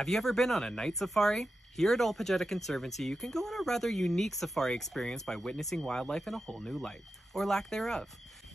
Have you ever been on a night safari? Here at Ol Pejeta Conservancy, you can go on a rather unique safari experience by witnessing wildlife in a whole new light, or lack thereof.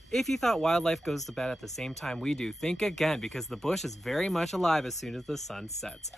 If you thought wildlife goes to bed at the same time we do, think again because the bush is very much alive as soon as the sun sets.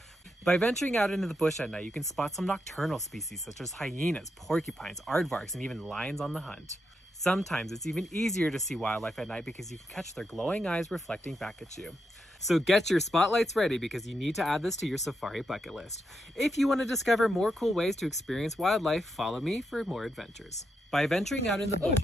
By venturing out into the bush at night, you can spot some nocturnal species such as hyenas, porcupines, aardvarks, and even lions on the hunt. Sometimes it's even easier to see wildlife at night because you can catch their glowing eyes reflecting back at you. So get your spotlights ready because you need to add this to your safari bucket list. If you want to discover more cool ways to experience wildlife, follow me for more adventures. By venturing out in the bush,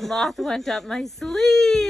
Moth went up my sleeve.